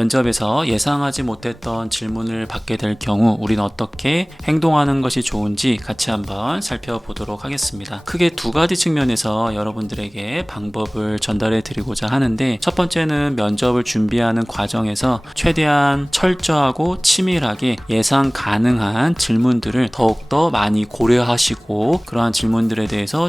면접에서 예상하지 못했던 질문을 받게 될 경우 우리는 어떻게 행동하는 것이 좋은지 같이 한번 살펴보도록 하겠습니다. 크게 두 가지 측면에서 여러분들에게 방법을 전달해 드리고자 하는데 첫 번째는 면접을 준비하는 과정에서 최대한 철저하고 치밀하게 예상 가능한 질문들을 더욱더 많이 고려하시고 그러한 질문들에 대해서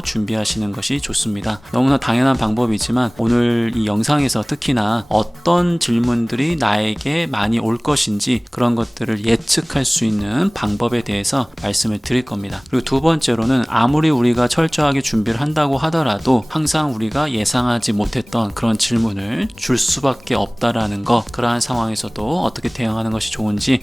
준비하시는 것이 좋습니다. 너무나 당연한 방법이지만 오늘 이 영상에서 특히나 어떤 질문들이 나에게 많이 올 것인지 그런 것들을 예측할 수 있는 방법에 대해서 말씀을 드릴 겁니다. 그리고 두 번째로는 아무리 우리가 철저하게 준비를 한다고 하더라도 항상 우리가 예상하지 못했던 그런 질문을 줄 수밖에 없다라는 것 그러한 상황에서도 어떻게 대응하는 것이 좋은지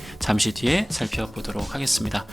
잠시 뒤에 살펴보도록 하겠습니다.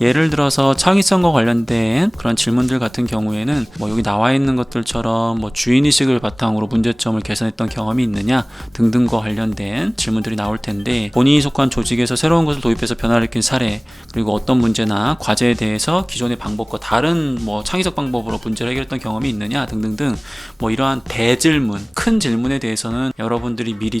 예를 들어서 창의성과 관련된 그런 질문들 같은 경우에는 뭐 여기 나와 있는 것들처럼 뭐 주인의식을 바탕으로 문제점을 개선했던 경험이 있느냐 등등과 관련된 질문들이 나올 텐데 본인이 속한 조직에서 새로운 것을 도입해서 변화를 일으킨 사례 그리고 어떤 문제나 과제에 대해서 기존의 방법과 다른 뭐 창의적 방법으로 문제를 해결했던 경험이 있느냐 등등등 뭐 이러한 대질문 큰 질문에 대해서는 여러분들이 미리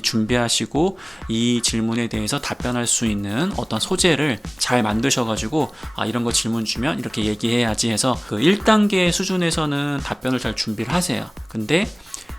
준비하시고 이 질문에 대해서 답변할 수 있는 어떤 소재를 잘 만드셔가지고 아 이런 거 질문 주면 이렇게 얘기해야지 해서 그 1단계 수준에서는 답변을 잘 준비를 하세요. 근데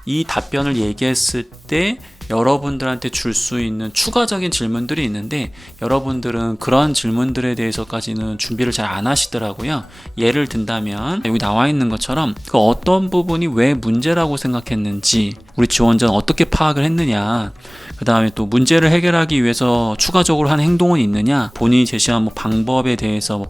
이 답변을 얘기했을 때 여러분들한테 줄 수 있는 추가적인 질문들이 있는데 여러분들은 그런 질문들에 대해서까지는 준비를 잘 안 하시더라고요. 예를 든다면 여기 나와 있는 것처럼 그 어떤 부분이 왜 문제라고 생각했는지 우리 지원자는 어떻게 파악을 했느냐 그 다음에 또 문제를 해결하기 위해서 추가적으로 한 행동은 있느냐 본인이 제시한 뭐 방법에 대해서 뭐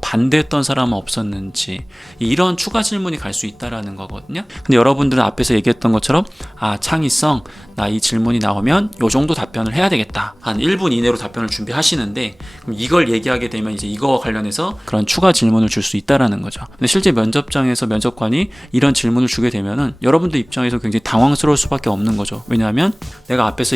반대했던 사람은 없었는지 이런 추가 질문이 갈 수 있다라는 거거든요. 근데 여러분들은 앞에서 얘기했던 것처럼 아 창의성 나 이 질문이 나오면 요 정도 답변을 해야 되겠다. 한 1분 이내로 답변을 준비하시는데 이걸 얘기하게 되면 이제 이거와 관련해서 그런 추가 질문을 줄 수 있다라는 거죠. 근데 실제 면접장에서 면접관이 이런 질문을 주게 되면은 여러분들 입장에서 굉장히 당황스러울 수밖에 없는 거죠 왜냐하면 내가 앞에서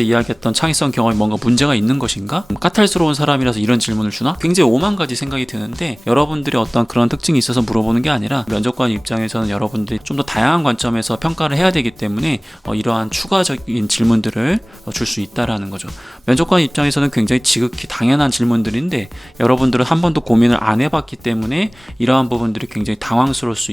이야기했던 창의성 경험이 뭔가 문제가 있는 것인가? 까탈스러운 사람이라서 이런 질문을 주나? 굉장히 오만 가지 생각이 드는데 여러분들이 어떤 그런 특징이 있어서 물어보는 게 아니라 면접관 입장에서는 여러분들이 좀 더 다양한 관점에서 평가를 해야 되기 때문에 어, 이러한 추가적인 질문들을 어, 줄수 있다라는 거죠. 면접관 입장에서는 굉장히 지극히 당연한 질문들인데 여러분들은 한 번도 고민을 안 해봤기 때문에 이러한 부분들이 굉장히 당황스러울 수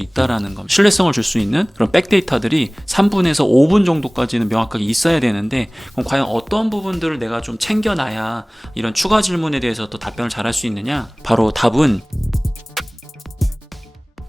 있다라는 겁니다. 신뢰성을 줄 수 있는 그런 백데이터들이 3분에서 5분 정도까지 는 명확하게 있어야 되는데 그럼 과연 어떤 부분들을 내가 좀 챙겨놔야 이런 추가 질문에 대해서 또 답변을 잘할 수 있느냐? 바로 답은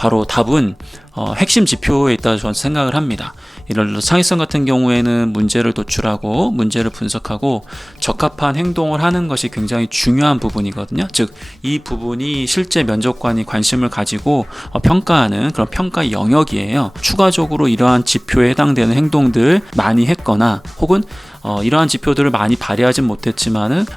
바로 답은 어, 핵심 지표에 있다고 저는 생각을 합니다. 예를 들어 창의성 같은 경우에는 문제를 도출하고 문제를 분석하고 적합한 행동을 하는 것이 굉장히 중요한 부분이거든요. 즉 이 부분이 실제 면접관이 관심을 가지고 어, 평가하는 그런 평가 영역이에요. 추가적으로 이러한 지표에 해당되는 행동들 많이 했거나 혹은 어, 이러한 지표들을 많이 발휘하진 못했지만은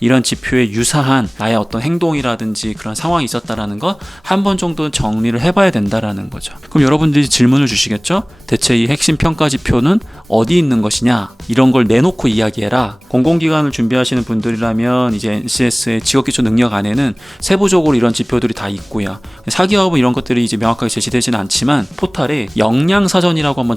이런 지표에 유사한 나의 어떤 행동이라든지 그런 상황이 있었다라는 것 한 번 정도는 정리를 해봐야 된다라는 거죠. 그럼 여러분들이 질문을 주시겠죠? 대체 이 핵심 평가 지표는 어디 있는 것이냐? 이런 걸 내놓고 이야기해라. 공공기관을 준비하시는 분들이라면 이제 NCS의 직업기초 능력 안에는 세부적으로 이런 지표들이 다 있고요. 사기업은 이런 것들이 이제 명확하게 제시되지는 않지만 포탈에 역량사전이라고 한번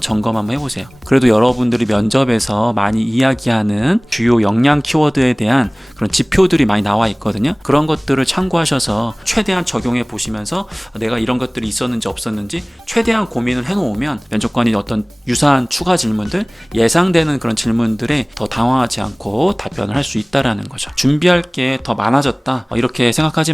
점검 한번 해보세요. 그래도 여러분들이 면접에서 많이 이야기 하는 주요 역량 키워드에 대한 그런 지표들이 많이 나와 있거든요. 그런 것들을 참고하셔서 최대한 적용해 보시면서 내가 이런 것들이 있었는지 없었는지 최대한 고민을 해 놓으면 면접관이 어떤 유사한 추가 질문들 예상되는 그런 질문들에 더 당황하지 않고 답변을 할 수 있다라는 거죠. 준비할 게 더 많아졌다 어, 이렇게 생각하지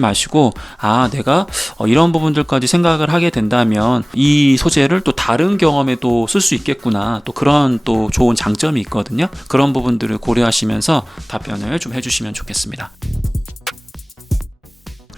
마시고 아 내가 어, 이런 부분들까지 생각을 하게 된다면 이 소재를 또 다른 경험에도 쓸 수 있겠구나 또 그런 또 좋은 장점이 있거든요. 그런 부분 들을 고려하시면서 답변을 좀 해주시면 좋겠습니다.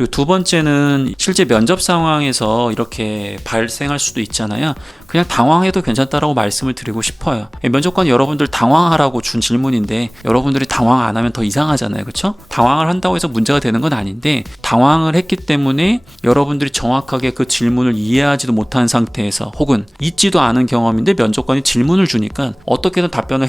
그리고 두 번째는 실제 면접 상황에서 이렇게 발생할 수도 있잖아요. 그냥 당황해도 괜찮다라고 말씀을 드리고 싶어요. 면접관 여러분들 당황하라고 준 질문인데 여러분들이 당황 안 하면 더 이상하잖아요. 그렇죠? 당황을 한다고 해서 문제가 되는 건 아닌데 당황을 했기 때문에 여러분들이 정확하게 그 질문을 이해하지도 못한 상태에서 혹은 있지도 않은 경험인데 면접관이 질문을 주니까 어떻게든 답변을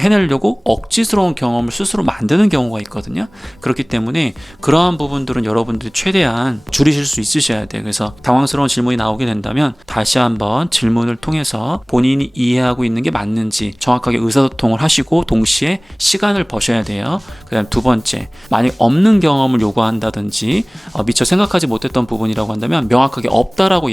해내려고 억지스러운 경험을 스스로 만드는 경우가 있거든요. 그렇기 때문에 그러한 부분들은 여러분들이 최대한 줄이실 수 있으셔야 돼요. 그래서 당황스러운 질문이 나오게 된다면 다시 한번 질문을 통해서 통해서 본인이 이해하고 있는 게 맞는지 정확하게 의사소통을 하시고 동시에 시간을 버셔야 돼요. 그다음 두 번째, 만약 없는 경험을 요구한다든지 어, 미처 생각하지 못했던 부분이라고 한다면 명확하게 없다라고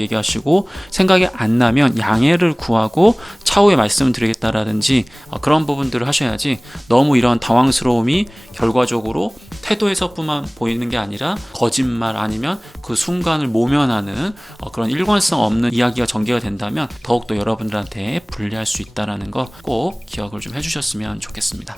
얘기하시고 생각이 안 나면 양해를 구하고 차후에 말씀드리겠다라든지 어, 그런 부분들을 하셔야지 너무 이런 당황스러움이 결과적으로 태도에서뿐만 보이는 게 아니라 거짓말 아니면 그 순간을 모면하는 어, 그런 일관성 없는 이야기가 전개가 된다면 더욱더 여러분들한테 불리할 수 있다라는 거 꼭 기억을 좀 해주셨으면 좋겠습니다.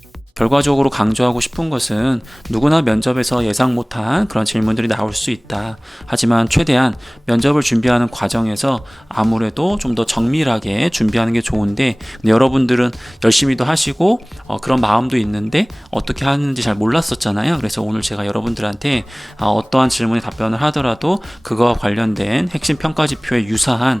결과적으로 강조하고 싶은 것은 누구나 면접에서 예상 못한 그런 질문들이 나올 수 있다. 하지만 최대한 면접을 준비하는 과정에서 아무래도 좀 더 정밀하게 준비하는 게 좋은데 여러분들은 열심히도 하시고 어, 그런 마음도 있는데 어떻게 하는지 잘 몰랐었잖아요. 그래서 오늘 제가 여러분들한테 아, 어떠한 질문에 답변을 하더라도 그거와 관련된 핵심 평가 지표에 유사한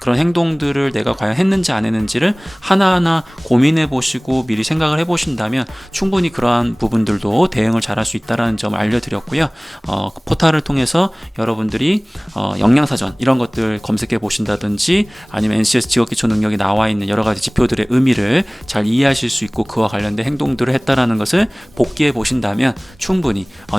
그런 행동들을 내가 과연 했는지 안 했는지를 하나하나 고민해 보시고 미리 생각을 해 보신다면 충분히 그러한 부분들도 대응을 잘할 수 있다라는 점을 알려드렸고요. 어, 포탈을 통해서 여러분들이 어, 영양사전 이런 것들 검색해 보신다든지 아니면 NCS 지역기초 능력이 나와 있는 여러 가지 지표들의 의미를 잘 이해하실 수 있고 그와 관련된 행동들을 했다라는 것을 복기해 보신다면 충분히 어,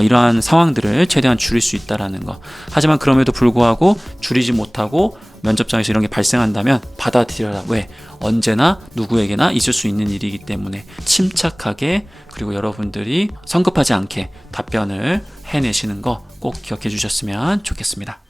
이러한 상황들을 최대한 줄일 수 있다라는 거. 하지만 그럼에도 불구하고 줄이지 못하고 면접장에서 이런 게 발생한다면 받아들여라. 왜? 언제나 누구에게나 있을 수 있는 일이기 때문에 침착하게 그리고 여러분들이 성급하지 않게 답변을 해내시는 거 꼭 기억해 주셨으면 좋겠습니다.